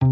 I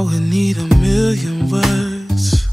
would need a million words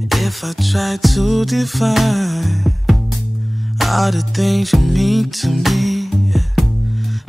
if I tried to define all the things you mean to me.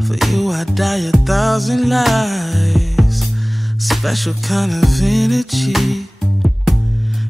For you, I'd die a thousand lives. Special kind of energy.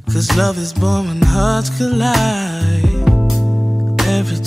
Cause love is born when hearts collide.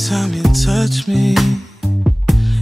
Time you touch me,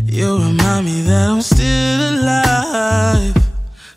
you remind me that I'm still alive.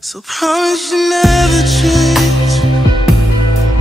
So promise you never change,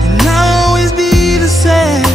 and I'll always be the same.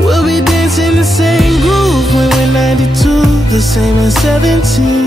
We'll be dancing the same groove when we're 92, the same as 17.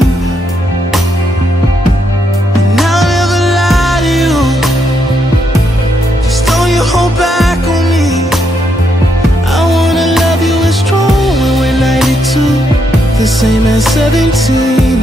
Same 17.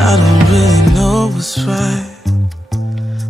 I don't really know what's right,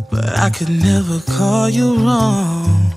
but I could never call you wrong.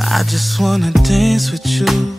I just wanna dance with you,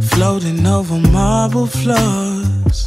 floating over marble floors.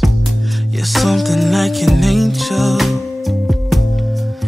You're something like an angel.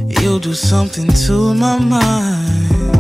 You do something to my mind.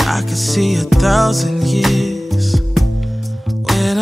I could see a thousand years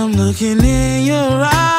I'm looking in your eyes.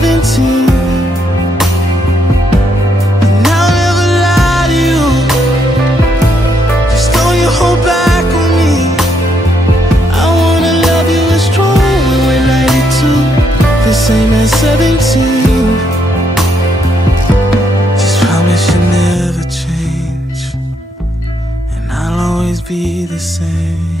Always be the same.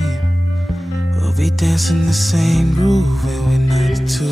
We'll be dancing the same groove when we're 92, 17.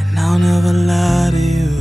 And I'll never lie to you.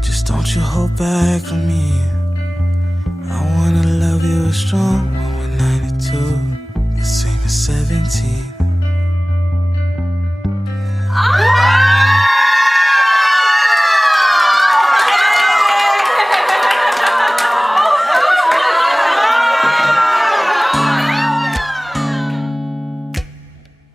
Just don't you hold back on me. I wanna love you as strong when we're 92, the same as 17.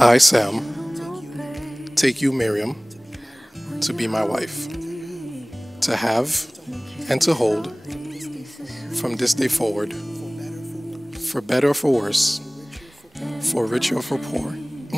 I, Sam, take you, Myriam, to be my wife, to have and to hold from this day forward, for better or for worse, for rich or for poor,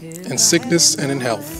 in sickness and in health,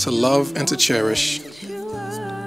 to love and to cherish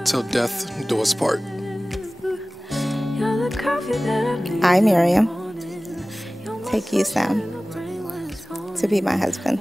till death do us part. I, Myriam, take you, Sam, to be my husband,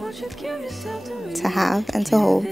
to have and to hold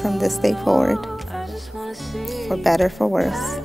from this day forward, for better, for worse,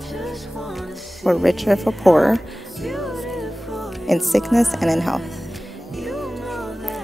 for richer, for poorer, in sickness and in health,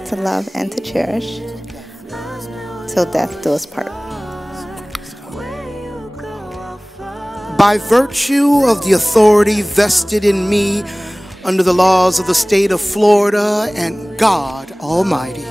to love and to cherish till death do us part. By virtue of the authority vested in me under the laws of the state of Florida and God Almighty,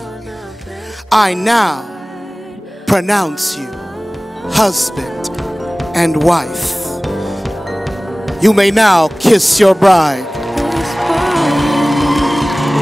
I now pronounce you husband and wife. You may now kiss your bride.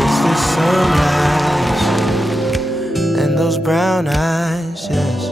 It's the sunrise and those brown eyes, yes.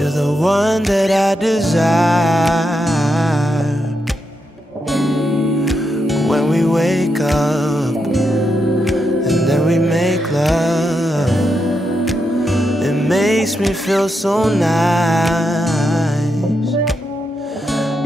You're the one that I desire. Wake up and then we make love, it makes me feel so nice.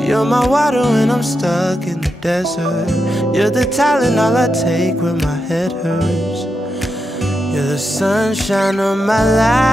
You're my water when I'm stuck in the desert. You're the Tylenol I take when my head hurts. You're the sunshine of my life.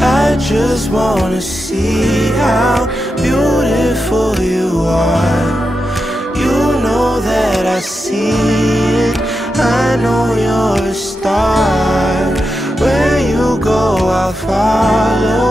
I just wanna see how beautiful you are. You know that I see it. I know you're a star. Where you go, I'll follow,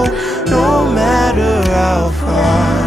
no matter how far.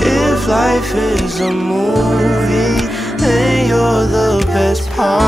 If life is a movie, then you're the best part.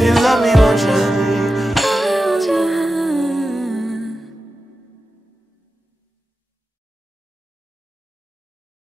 If you love me,